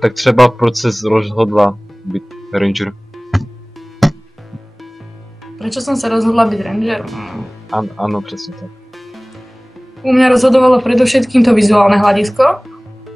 tak třeba proč se rozhodla být ranger? Prečo som sa rozhodla byť ranger? An, áno, presne tak. U mňa rozhodovalo predovšetkým to vizuálne hľadisko.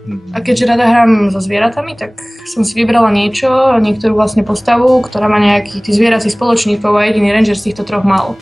Mhm. A keďže rada hrám so zvieratami, tak som si vybrala niečo, niektorú vlastne postavu, ktorá má nejakých tých zvieracích spoločníkov a jediný ranger z týchto troch mal.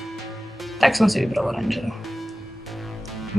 Tak som si vybrala rangera.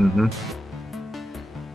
Mhm.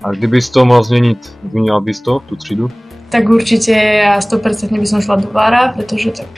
A kdybys to mal změnit, změnila bys to, tu třídu? Tak určite ja 100% by som šla do Vára, pretože tak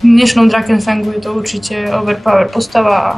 v dnešnom Drakenfangu je to určite overpower postava a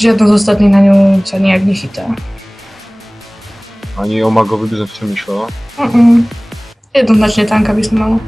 žiadno z ostatných na ňu sa nejak nechytá. Ani o magovi by som přemýšlela. Mm-mm. Jednoznačne tanka by som mala.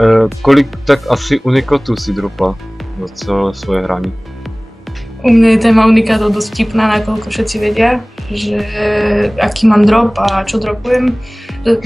E, kolik tak asi unikotů si dropla za celé svoje hraní? U mňa je téma unikátov dosť vtipná, nakoľko všetci vedia, že aký mám drop a čo dropujem.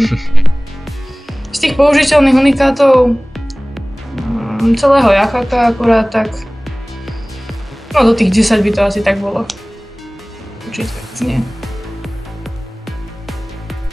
Z tých použiteľných unikátov mm, celého Jachaka akurát tak no do tých 10 by to asi tak bolo. Určite nie.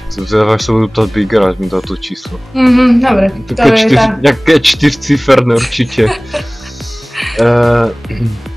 Zvědáš se budu ptát Bigger, ať mi dá to číslo. Mhm, dobre, Také čtyř, tá. nějaké čtyřciferné určitě. e,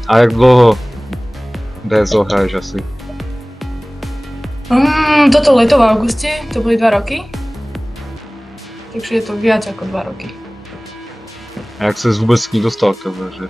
a jak dlouho DSO hraješ asi? Mm, toto leto v auguste, to boli 2 roky. Takže je to viac ako 2 roky. A jak se vůbec k ní dostal k tebe, že?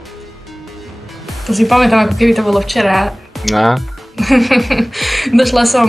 To si pamätám, ako keby to bolo včera. Ne? došla som,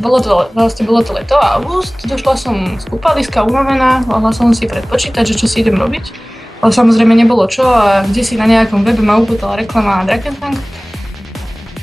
bolo to, vlastne bolo to leto, august, došla som z kúpaliska unavená, hľadala som si pred počítač, že čo si idem robiť. Ale samozrejme nebolo čo a kde si na nejakom webe ma upútala reklama na Drakenfang.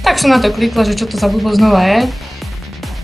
Tak som na to klikla, že čo to za blbosť znova je.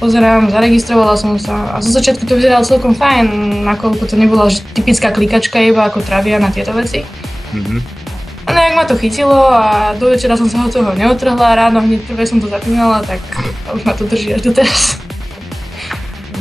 Pozerám, zaregistrovala som sa a zo začiatku to vyzeralo celkom fajn, nakoľko to nebola že typická klikačka iba ako travia na tieto veci. Mhm. A nejak ma to chytilo a do večera som sa od toho neotrhla, ráno hneď prvé som to zapínala, tak už ma to drží až doteraz.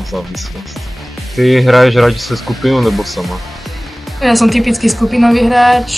Závislost. Ty hraješ radši se skupinou nebo sama? Ja som typický skupinový hráč,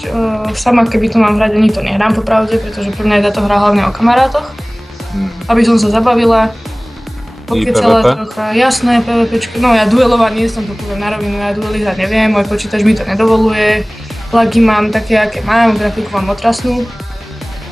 čo, sama keby to mám hrať, ani to nehrám popravde, pretože pre mňa je táto hra hlavne o kamarátoch, Mhm. aby som sa zabavila, pokecala PvP? trocha, jasné, PvPčko, no ja duelovať nie som, to poviem na rovinu, ja duely hrať neviem, môj počítač mi to nedovoluje, lagy mám také, aké mám, grafiku mám otrasnú,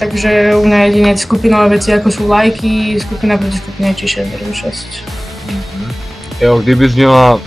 takže u mňa jedine skupinové veci ako sú lajky, skupina proti skupine, čiže beriem 6. Jo, kdybys měla,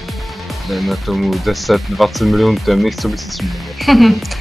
dejme tomu 10-20 milionů temných, co by si změnila?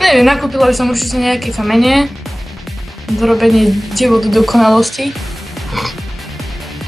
Neviem, nakúpila by som určite nejaké kamene, dorobenie divo do dokonalosti.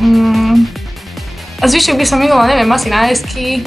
Mm. A zvyšok by som minula, neviem, asi na esky,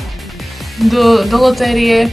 do, do lotérie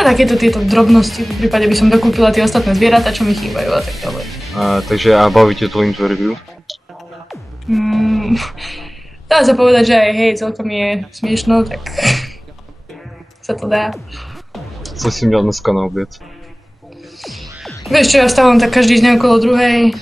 a takéto tieto drobnosti. V prípade by som dokúpila tie ostatné zvieratá, čo mi chýbajú a tak ďalej. A, takže a baví tě to interview? Mm. Dá sa povedať, že aj hej, celkom je smiešno, tak sa to dá. Co jsi měl dneska na oběd? Vieš čo, ja vstávam tak každý deň okolo druhej,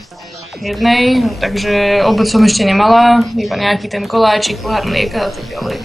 jednej, no takže obec som ešte nemala, iba nejaký ten koláčik, pohár mlieka a tak ďalej.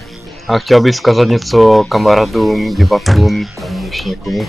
A chtěl bys kázať něco kamarádům, divákům, ani ešte niekomu?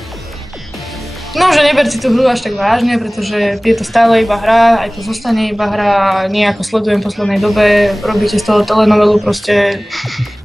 No, že neber si tú hru až tak vážne, pretože je to stále iba hra, aj to zostane iba hra, nejako sledujem v poslednej dobe, robíte z toho telenovelu proste,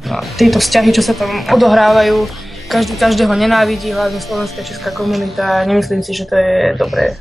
no, tieto vzťahy, čo sa tam odohrávajú, každý každého nenávidí, hlavne slovenská česká komunita, nemyslím si, že to je dobré,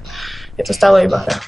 je to stále iba hra.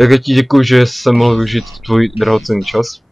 Tak já ti děkuji, že jsem mohl využít tvůj drahocenný čas.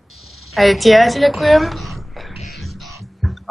Aj ti ja ti ďakujem.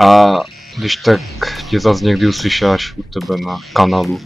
A když tak tě zase někdy uslyším až u tebe na kanálu.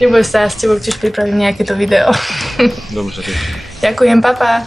Neboj sa, s tebou tiež pripravím nejaké to video. Dobře, tak. ďakujem, papa.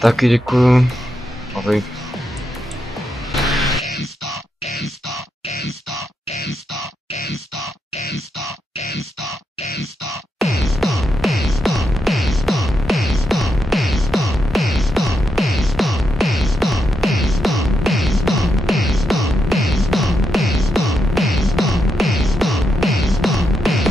Taky děkuji. Ahoj.